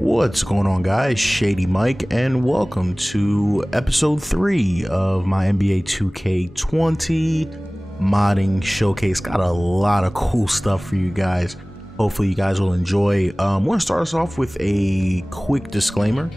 What's going on, guys? Shady Mike, and welcome to episode three of my NBA 2K20 modding showcase. Got a lot of cool stuff for you guys. Hopefully, you guys will enjoy. Um, want to start us off with a quick disclaimer.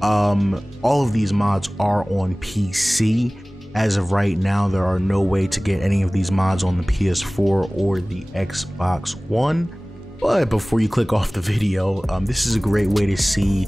Um, all of these mods are on PC. As of right now, there are no way to get any of these mods on the PS4 or the Xbox One. But before you click off the video, um, this is a great way to see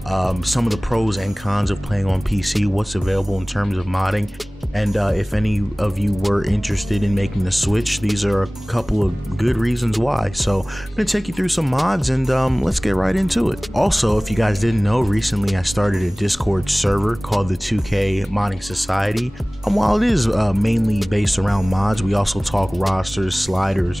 um, some of the pros and cons of playing on PC, what's available in terms of modding, and uh, if any of you were interested in making the switch, these are a couple of good reasons why. So I'm gonna take you through some mods and um, let's get right into it. Also, if you guys didn't know, recently I started a Discord server called the 2K Modding Society. And while it is uh, mainly based around mods, we also talk rosters, sliders,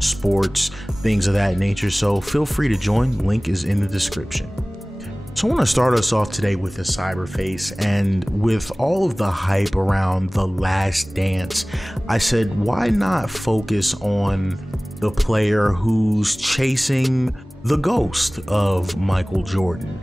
sports, things of that nature. So feel free to join. Link is in the description. So I want to start us off today with a Cyberface and with all of the hype around The Last Dance, I said why not focus on the player who's chasing the ghost of Michael Jordan.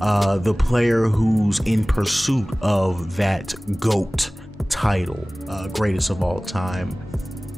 Uh, the player who's in pursuit of that GOAT title, uh, greatest of all time.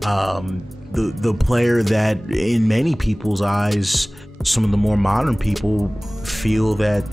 Um, the the player that in many people's eyes some of the more modern people feel that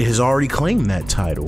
has already claimed that title.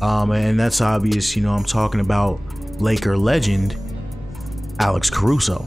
Um, and that's obvious, you know, I'm talking about Laker legend Alex Caruso.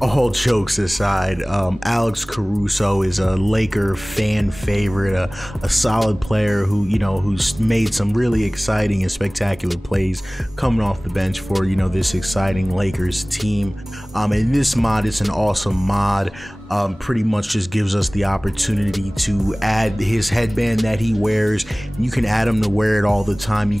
All jokes aside, um, Alex Caruso is a Laker fan favorite, a, a solid player who, you know, who's made some really exciting and spectacular plays coming off the bench for, you know, this exciting Lakers team. Um, and this mod is an awesome mod um, pretty much just gives us the opportunity to add his headband that he wears. You can add him to wear it all the time. You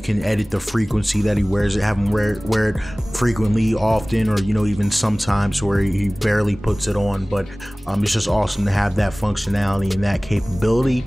can edit the frequency that he wears it, have him wear, wear it frequently, often, or you know even sometimes where he barely puts it on. But um, it's just awesome to have that functionality and that capability.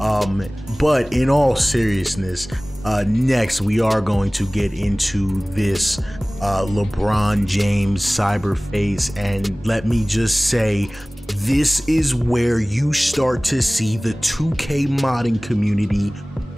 Um, but in all seriousness, uh, next we are going to get into this uh, LeBron James cyberface, and let me just say this is where you start to see the 2K modding community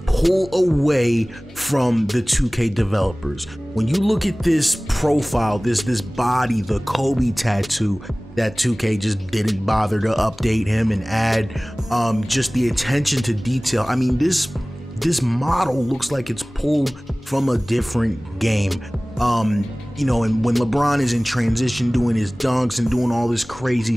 pull away from the 2K developers. When you look at this profile, this this body, the Kobe tattoo, that 2K just didn't bother to update him and add um, just the attention to detail. I mean, this this model looks like it's pulled from a different game. Um, you know, and when LeBron is in transition doing his dunks and doing all this crazy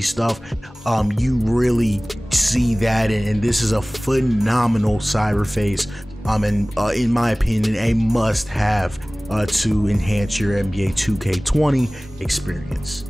stuff, um, you really see that. And, this is a phenomenal cyberface. Um, and uh, in my opinion, a must have uh, to enhance your NBA 2K20 experience.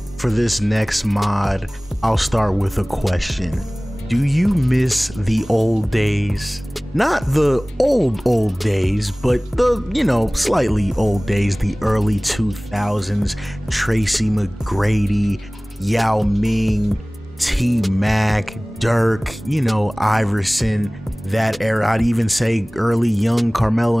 For this next mod, I'll start with a question. Do you miss the old days? Not the old, old days, but the, you know, slightly old days, the early 2000s, Tracy McGrady, Yao Ming, T Mac, Dirk, you know, Iverson, that era. I'd even say early young Carmelo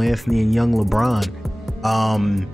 Anthony and young LeBron. Um,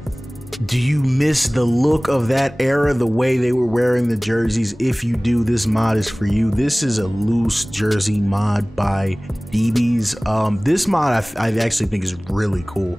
do you miss the look of that era, the way they were wearing the jerseys? If you do, this mod is for you. This is a loose jersey mod by Deibys. Um, this mod I, I actually think is really cool.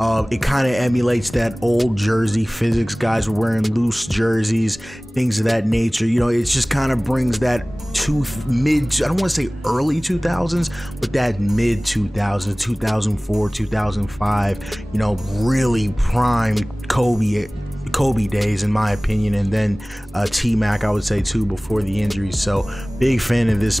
Uh, it kind of emulates that old jersey physics guys were wearing loose jerseys, things of that nature. You know, it just kind of brings that two mid I don't want to say early 2000s, but that mid 2000s, 2004, 2005, you know, really prime Kobe Kobe days in my opinion and then uh, T-Mac I would say too before the injury. so big fan of this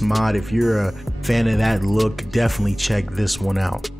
mod if you're a fan of that look definitely check this one out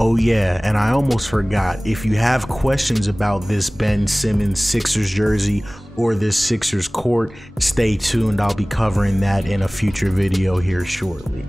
Oh yeah, and I almost forgot. If you have questions about this Ben Simmons Sixers jersey or this Sixers court, stay tuned. I'll be covering that in a future video here shortly.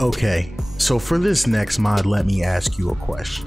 Okay, so for this next mod, let me ask you a question.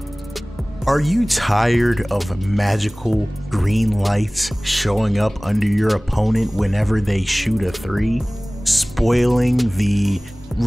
Are you tired of magical green lights showing up under your opponent whenever they shoot a three, spoiling the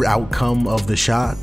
outcome of the shot?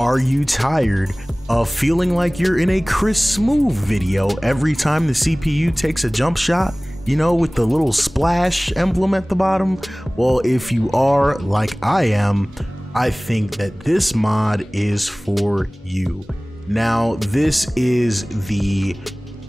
Are you tired of feeling like you're in a Chris Smoove video every time the CPU takes a jump shot? You know, with the little splash emblem at the bottom? Well, if you are like I am, I think that this mod is for you. Now, this is the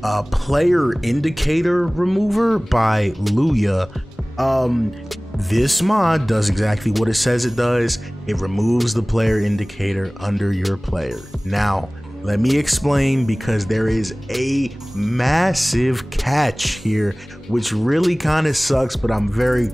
uh, player indicator remover by Looyh. Um, this mod does exactly what it says it does. It removes the player indicator under your player. Now, let me explain because there is a massive catch here, which really kind of sucks, but I'm very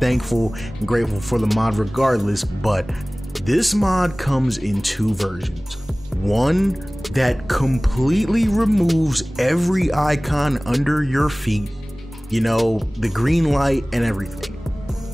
thankful and grateful for the mod regardless. But this mod comes in two versions. One that completely removes every icon under your feet, you know, the green light and everything.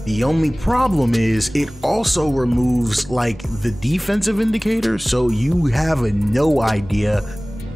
The only problem is it also removes like the defensive indicator, so you have a no idea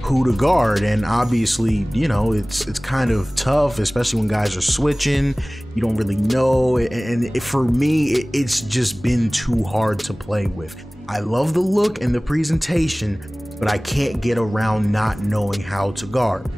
who to guard. And obviously you know it's it's kind of tough especially when guys are switching. You don't really know. And for me it's just been too hard to play with. I love the look and the presentation but i can't get around not knowing how to guard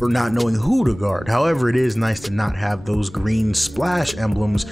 or not knowing who to guard. However, it is nice to not have those green splash emblems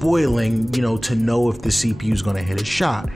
spoiling, you know, to know if the CPU is going to hit a shot.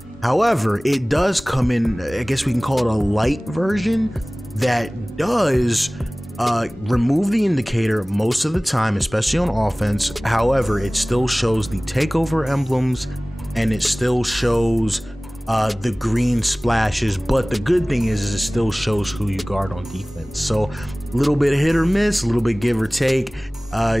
However, it does come in, I guess we can call it a light version that does uh, remove the indicator most of the time, especially on offense. However, it still shows the takeover emblems and it still shows uh, the green splashes. But the good thing is, is it still shows who you guard on defense. So a little bit hit or miss, a little bit give or take. Uh,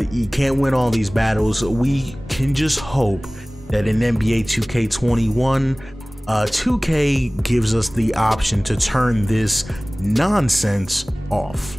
you can't win all these battles. We can just hope that in NBA 2K21, uh, 2K gives us the option to turn this nonsense off.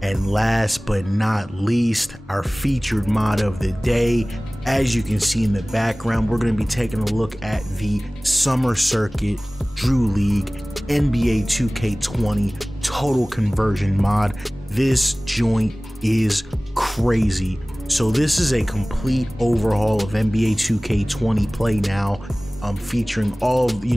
And last but not least, our featured mod of the day. As you can see in the background, we're going to be taking a look at the Summer Circuit Drew League NBA 2K20 Total Conversion mod. This joint is crazy. So this is a complete overhaul of NBA 2K20 play now um, featuring all you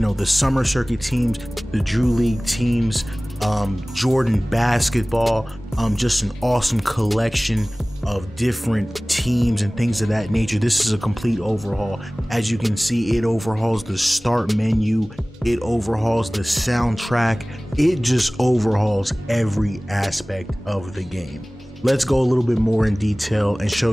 know the summer circuit teams, the Drew League teams, um, Jordan basketball, um, just an awesome collection of different teams and things of that nature. This is a complete overhaul. As you can see, it overhauls the start menu, it overhauls the soundtrack, it just overhauls every aspect of the game let's go a little bit more in detail and show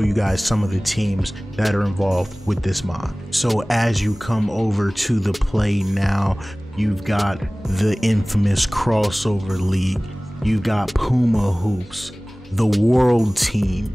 you guys some of the teams that are involved with this mod. So as you come over to the play now, you've got the infamous crossover league, you've got Puma Hoops, the World Team,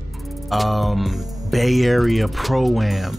um, Bay Area Pro Am,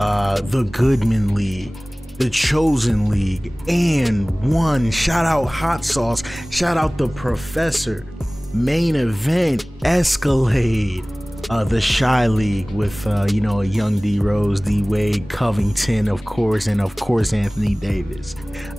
uh, the Goodman League, the Chosen League, and one shout out Hot Sauce, shout out the Professor, main event Escalade. Uh, the Chi League with, uh, you know, young D Rose, D Wade, Covington, of course, and of course, Anthony Davis.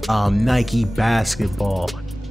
Um, Nike Basketball,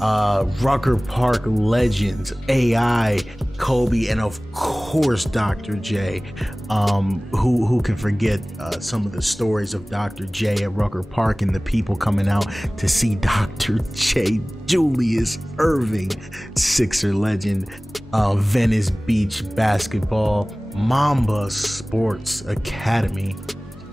uh, Rucker Park Legends, AI, Kobe, and of course Dr. J. Um, who who can forget uh, some of the stories of Dr. J at Rucker Park and the people coming out to see Dr. J. Julius Erving, Sixer legend, uh, Venice Beach basketball, Mamba Sports Academy.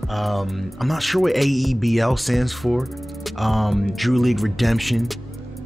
Um, I'm not sure what AEBL stands for. Um, Drew League Redemption,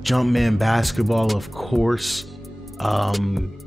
Jumpman basketball, of course. Um,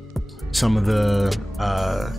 some of the uh,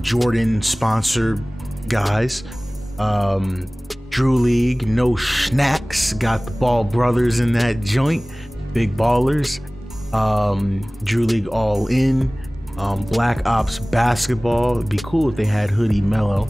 Jordan sponsored guys. Um, Drew League, no snacks. Got the Ball Brothers in that joint. Big ballers. Um, Drew League All In. Um, Black Ops Basketball. It'd be cool if they had Hoodie Melo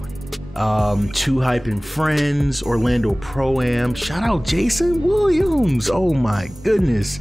um, Two Hyping Friends, Orlando Pro Am. Shout out Jason Williams. Oh my goodness.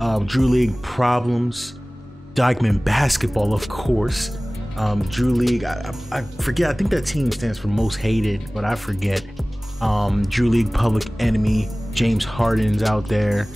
Um, Drew League Problems, Dyckman Basketball, of course. Um, Drew League, I, I, I, forget, I think that team stands for Most Hated, but I forget. Um, Drew League Public Enemy, James Harden's out there.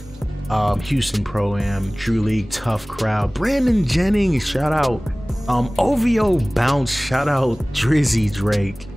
Um, Houston Pro Am, Drew League Tough Crowd, Brandon Jennings, shout out. Um, OVO Bounce, shout out Drizzy Drake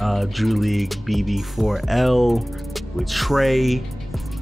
uh, Drew League BB4L with Trey,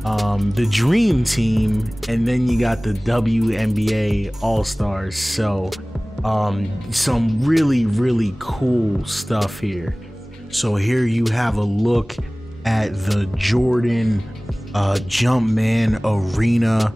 um, the Dream Team, and then you got the WNBA All Stars. So, um, some really, really cool stuff here. So, here you have a look at the Jordan uh, Jumpman Arena.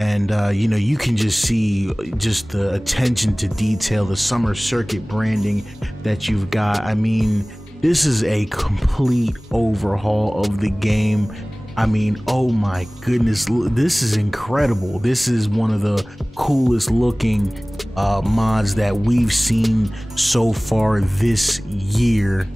And, uh, you know, you can just see just the attention to detail, the summer circuit branding that you've got. I mean, this is a complete overhaul of the game. I mean, oh my goodness, this is incredible. This is one of the coolest looking uh, mods that we've seen so far this year.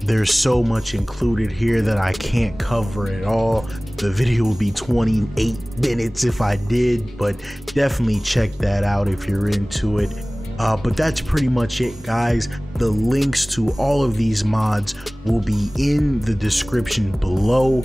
There's so much included here that I can't cover it all. The video will be 28 minutes if I did, but definitely check that out if you're into it. Uh, but that's pretty much it, guys. The links to all of these mods will be in the description below.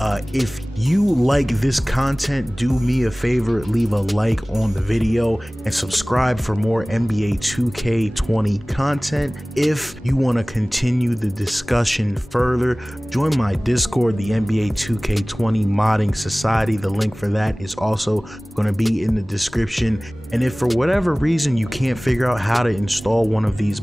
Uh, if you like this content, do me a favor, leave a like on the video and subscribe for more NBA 2K20 content. If you want to continue the discussion further, join my Discord, the NBA 2K20 Modding Society. The link for that is also going to be in the description. And if for whatever reason you can't figure out how to install one of these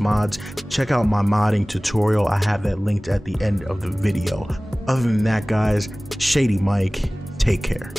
mods, check out my modding tutorial. I have that linked at the end of the video. Other than that, guys, Shady Mike, take care.